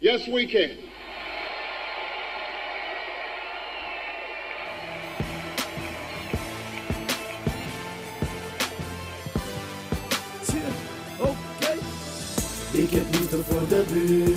Yes, we can. Ik heb liefde voor de buurt.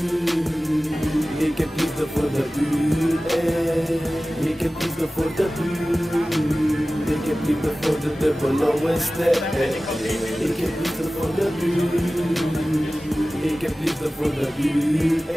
Ik heb liefde voor de buurt. eh. Ik heb liefde voor de buurt. Ik heb liefde voor de dubbele Wester. Ik heb liefde voor de buurt. Ik heb liefde voor de buurt.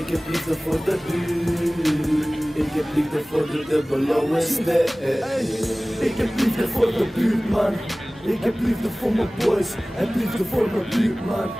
Ik heb liefde voor de buurt. Ik heb liefde voor de dubbele Wester. Ik heb liefde voor de buurt, man. Ik heb liefde voor mijn boys. En liefde voor mijn buurt, man.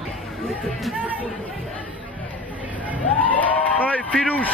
Ik heb voor Hoi, Firuz.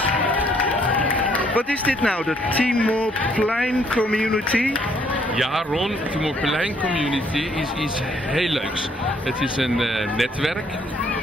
Wat is dit nou, de Timorplein Community? Ja, Ron, Timorplein Community is iets heel leuks. Het is een eh, netwerk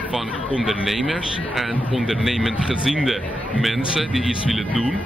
van ondernemers en ondernemend geziende mensen die iets willen doen.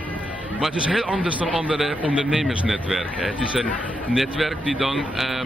Maar het is heel anders dan andere ondernemersnetwerken. Het is een netwerk die dan eh,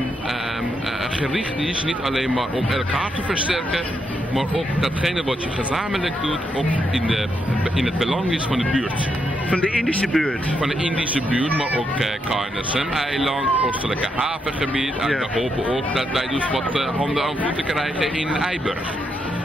gericht is, niet alleen maar om elkaar te versterken, maar ook datgene wat je gezamenlijk doet, ook in, de, in het belang is van de buurt Van de Indische buurt. van de Indische buurt, maar ook eh, KNSM-eiland, Oostelijke havengebied. En Ja. we hopen ook dat wij dus wat eh, handen aan voeten krijgen in Eiburg.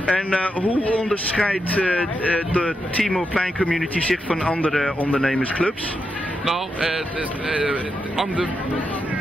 En eh, hoe onderscheidt eh, eh, de Timorplein Community zich van andere ondernemersclubs? Nou, eh, eh, ander,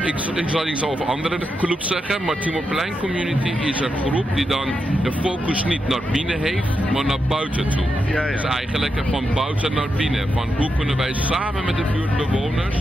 ik, ik zal iets over andere clubs zeggen, maar Timorplein Community is een groep die dan de focus niet naar binnen heeft, maar naar buiten toe. Ja, ja. Dus eigenlijk van buiten naar binnen. Van hoe kunnen wij samen met de buurtbewoners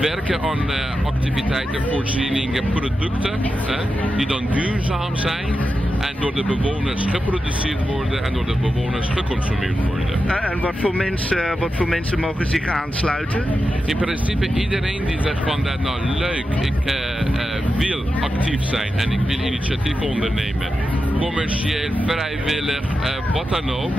werken aan eh, activiteiten, voorzieningen, producten hè, die dan duurzaam zijn en door de bewoners geproduceerd worden en door de bewoners geconsumeerd worden. Eh, en wat voor, mensen, wat voor mensen mogen zich aansluiten? In principe iedereen die zegt van dat nou leuk, ik eh, eh, wil actief zijn en ik wil initiatief ondernemen. Commercieel, vrijwillig, eh, wat dan ook.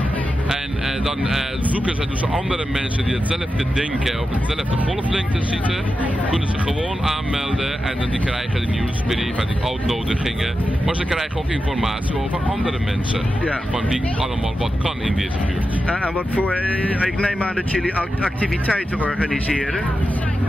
En eh, dan eh, zoeken ze dus andere mensen die hetzelfde denken, op hetzelfde golflengte zitten. Kunnen ze gewoon aanmelden en die krijgen de nieuwsbrief en die uitnodigingen. Maar ze krijgen ook informatie over andere mensen. Ja. Van wie allemaal wat kan in deze buurt. Eh, en wat voor, eh, ik neem aan dat jullie act- activiteiten organiseren.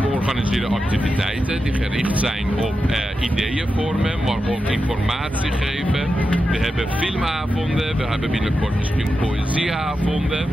We organiseren activiteiten die gericht zijn op eh, ideeën vormen, maar ook informatie geven. We hebben filmavonden, we hebben binnenkort misschien poëzieavonden.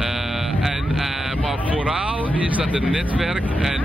Eh, en, maar vooral is dat een netwerk en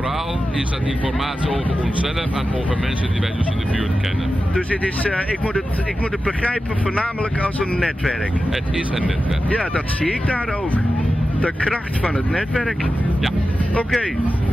vooral is dat informatie over onszelf en over mensen die wij dus in de buurt kennen. Dus dit is, eh, ik, moet het, ik moet het begrijpen voornamelijk als een netwerk. Het is een netwerk. Ja, dat zie ik daar ook. De kracht van het netwerk. Ja, Oké,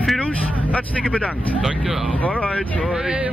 Firuz, hartstikke bedankt. dankjewel. Alright, hoi.